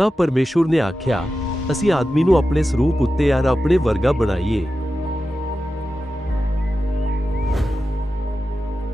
ਤਾਂ ਪਰਮੇਸ਼ੁਰ ਨੇ ਆਖਿਆ, ਅਸੀਂ ਆਦਮੀ ਨੂੰ ਆਪਣੇ ਸਰੂਪ ਉੱਤੇ ਯਾਰ ਆਪਣੇ ਵਰਗਾ ਬਣਾਈਏ।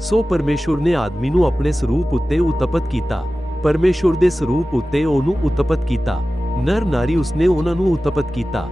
ਸੋ ਪਰਮੇਸ਼ੁਰ ਨੇ ਆਦਮੀ ਨੂੰ ਆਪਣੇ ਸਰੂਪ ਉੱਤੇ ਉਤਪਤ ਕੀਤਾ। ਪਰਮੇਸ਼ੁਰ ਦੇ ਸਰੂਪ ਉੱਤੇ ਉਹਨੂੰ ਉਤਪਤ ਕੀਤਾ। ਨਰ ਨਾਰੀ ਉਸਨੇ ਉਹਨਾਂ ਨੂੰ ਉਤਪਤ ਕੀਤਾ।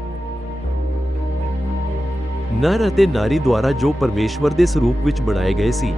ਨਰ ਅਤੇ ਨਾਰੀ ਦੁਆਰਾ ਜੋ ਪਰਮੇਸ਼ਵਰ ਦੇ ਸਰੂਪ ਵਿੱਚ ਬਣਾਏ ਗਏ ਸੀ।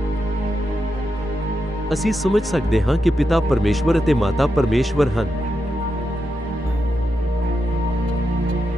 ਅਸੀਂ ਸਮਝ ਸਕਦੇ ਹਾਂ ਕਿ ਪਿਤਾ ਪਰਮੇਸ਼ਵਰ ਅਤੇ ਮਾਤਾ ਪਰਮੇਸ਼ਵਰ ਹਨ।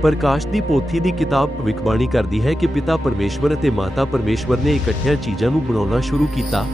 ਪ੍ਰਕਾਸ਼ ਦੀ ਪੋਥੀ ਦੀ ਕਿਤਾਬ ਭਵਿੱਖਬਾਣੀ ਕਰਦੀ ਹੈ ਕਿ ਪਿਤਾ ਪਰਮੇਸ਼ਵਰ ਅਤੇ ਮਾਤਾ ਪਰਮੇਸ਼ਵਰ ਨੇ ਇਕੱਠਿਆਂ ਚੀਜ਼ਾਂ ਨੂੰ ਬਣਾਉਣਾ ਸ਼ੁਰੂ ਕੀਤਾ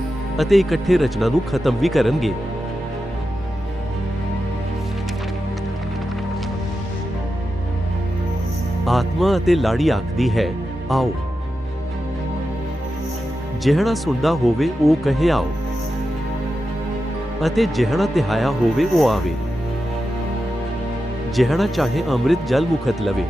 ਅਤੇ ਇਕੱਠੇ ਰਚਨਾ ਨੂੰ ਖਤਮ ਵੀ ਕਰਨਗੇ। ਆਤਮਾ ਅਤੇ ਲਾੜੀ ਆਖਦੀ ਹੈ, ਆਓ। ਜਿਹੜਾ ਸੁਣਦਾ ਹੋਵੇ ਉਹ ਕਹੇ ਆਓ ਅਤੇ ਜਿਹੜਾ ਤਿਹਾਇਆ ਹੋਵੇ ਉਹ ਆਵੇ। ਜਿਹੜਾ ਚਾਹੇ ਅੰਮ੍ਰਿਤ ਜਲ ਮੁਖਤ ਲਵੇ।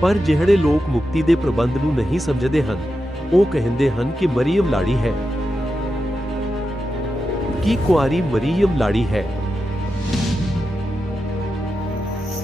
ਪਰ ਜਿਹੜੇ ਲੋਕ ਮੁਕਤੀ ਦੇ ਪ੍ਰਬੰਧ ਨੂੰ ਨਹੀਂ ਸਮਝਦੇ ਹਨ, ਉਹ ਕਹਿੰਦੇ ਹਨ ਕਿ ਮਰੀਮ ਲਾੜੀ ਹੈ। ਕੀ ਕੁਆਰੀ ਮਰੀਮ ਲਾੜੀ ਹੈ?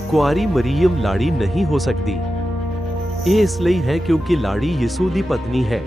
ਕੁਆਰੀ ਮਰੀਮ ਲਾੜੀ ਨਹੀਂ ਹੋ ਸਕਦੀ। ਇਹ ਇਸ ਲਈ ਹੈ ਕਿਉਂਕਿ ਲਾੜੀ ਯਿਸੂ ਦੀ ਪਤਨੀ ਹੈ।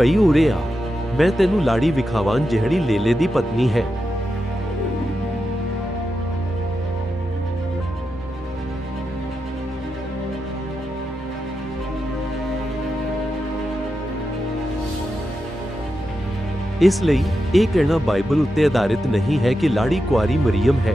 ਭਈ ਉਰੇ ਆ। ਮੈਂ ਤੈਨੂੰ ਲਾੜੀ ਵਿਖਾਵਾਂ ਜਿਹੜੀ ਲੇਲੇ ਦੀ ਪਤਨੀ ਹੈ। ਇਸ ਲਈ ਇਹ ਕਹਿਣਾ ਬਾਈਬਲ ਉੱਤੇ ਆਧਾਰਿਤ ਨਹੀਂ ਹੈ ਕਿ ਲਾੜੀ ਕੁਆਰੀ ਮਰੀਮ ਹੈ।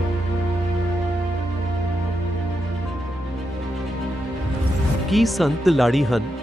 ਕੀ ਸੰਤ ਲਾੜੀ ਹਨ?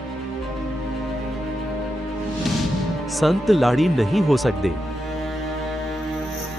ਸੰਤ ਲਾੜੀ ਨਹੀਂ ਹੋ ਸਕਦੇ।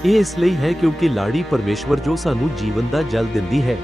ਇਹ ਇਸ ਲਈ ਹੈ ਕਿਉਂਕਿ ਲਾੜੀ ਪਰਮੇਸ਼ਵਰ ਜੋ ਸਾਨੂੰ ਜੀਵਨ ਦਾ ਜਲ ਦਿੰਦੀ ਹੈ।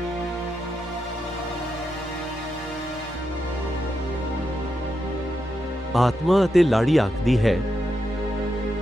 ਆਤਮਾ ਅਤੇ ਲਾੜੀ ਆਖਦੀ ਹੈ,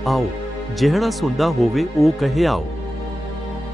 ਆਓ, ਜਿਹੜਾ ਸੁਣਦਾ ਹੋਵੇ ਉਹ ਕਹੇ ਆਓ,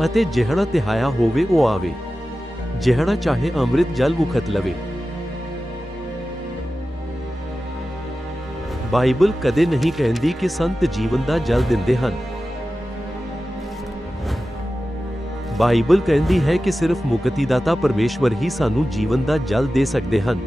ਅਤੇ ਜਿਹੜਾ ਤਿਹਾਇਆ ਹੋਵੇ ਉਹ ਆਵੇ। ਜਿਹੜਾ ਚਾਹੇ ਅੰਮ੍ਰਿਤ ਜਲ ਮੁਖਤ ਲਵੇ। ਬਾਈਬਲ ਕਦੇ ਨਹੀਂ ਕਹਿੰਦੀ ਕਿ ਸੰਤ ਜੀਵਨ ਦਾ ਜਲ ਦਿੰਦੇ ਹਨ। ਬਾਈਬਲ ਕਹਿੰਦੀ ਹੈ ਕਿ ਸਿਰਫ ਮੁਕਤੀਦਾਤਾ ਪਰਮੇਸ਼ਵਰ ਹੀ ਸਾਨੂੰ ਜੀਵਨ ਦਾ ਜਲ ਦੇ ਸਕਦੇ ਹਨ।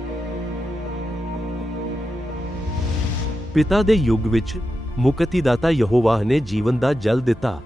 ਪਿਤਾ ਦੇ ਯੁੱਗ ਵਿੱਚ ਮੁਕਤੀਦਾਤਾ ਯਹੋਵਾਹ ਨੇ ਜੀਵਨ ਦਾ ਜਲ ਦਿੱਤਾ।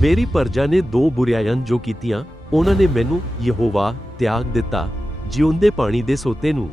ਮੇਰੀ ਪਰਜਾ ਨੇ ਦੋ ਬੁਰੀਆਈਆਂ ਜੋ ਕੀਤੀਆਂ, ਉਹਨਾਂ ਨੇ ਮੈਨੂੰ ਯਹੋਵਾਹ ਤਿਆਗ ਦਿੱਤਾ, ਜਿਉਂਦੇ ਪਾਣੀ ਦੇ ਸੋਤੇ ਨੂੰ।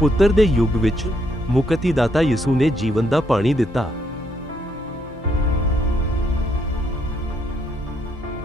ਪੁੱਤਰ ਦੇ ਯੁੱਗ ਵਿੱਚ ਮੁਕਤੀ ਦਾਤਾ ਯਿਸੂ ਨੇ ਜੀਵਨ ਦਾ ਪਾਣੀ ਦਿੱਤਾ।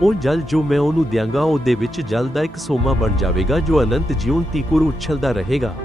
ਉਹ ਜਲ ਜੋ ਮੈਂ ਉਹਨੂੰ ਦਿਆਂਗਾ, ਉਹਦੇ ਵਿੱਚ ਜਲ ਦਾ ਇੱਕ ਸੋਮਾ ਬਣ ਜਾਵੇਗਾ, ਜੋ ਅਨੰਤ ਜੀਵਨ ਤੀਕੁਰ ਉਛਲਦਾ ਰਹੇਗਾ।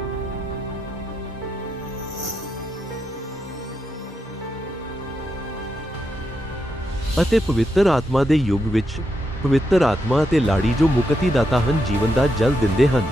ਅਤੇ ਪਵਿੱਤਰ ਆਤਮਾ ਦੇ ਯੁੱਗ ਵਿੱਚ ਪਵਿੱਤਰ ਆਤਮਾ ਅਤੇ ਲਾੜੀ ਜੋ ਮੁਕਤੀ ਦਾਤਾ ਹਨ, ਜੀਵਨ ਦਾ ਜਲ ਦਿੰਦੇ ਹਨ।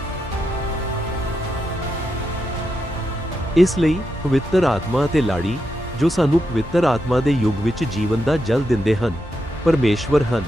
ਇਸ ਲਈ ਪਵਿੱਤਰ ਆਤਮਾ ਅਤੇ ਲਾੜੀ, ਜੋ ਸਾਨੂੰ ਪਵਿੱਤਰ ਆਤਮਾ ਦੇ ਯੁੱਗ ਵਿੱਚ ਜੀਵਨ ਦਾ ਜਲ ਦਿੰਦੇ ਹਨ, ਪਰਮੇਸ਼ਵਰ ਹਨ।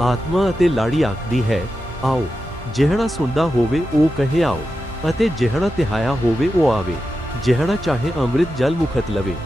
ਆਤਮਾ ਅਤੇ ਲਾੜੀ ਆਖਦੀ ਹੈ, ਆਓ, ਜਿਹੜਾ ਸੁਣਦਾ ਹੋਵੇ ਉਹ ਕਹੇ ਆਓ, ਅਤੇ ਜਿਹੜਾ ਤਿਹਾਇਆ ਹੋਵੇ ਉਹ ਆਵੇ, ਜਿਹੜਾ ਚਾਹੇ ਅੰਮ੍ਰਿਤ ਜਲ ਮੁਖਤ ਲਵੇ।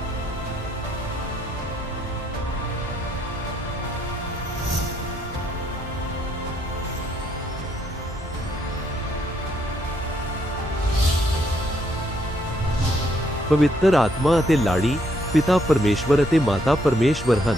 ਪਵਿੱਤਰ ਆਤਮਾ ਅਤੇ ਲਾੜੀ ਪਿਤਾ ਪਰਮੇਸ਼ਵਰ ਅਤੇ ਮਾਤਾ ਪਰਮੇਸ਼ਵਰ ਹਨ।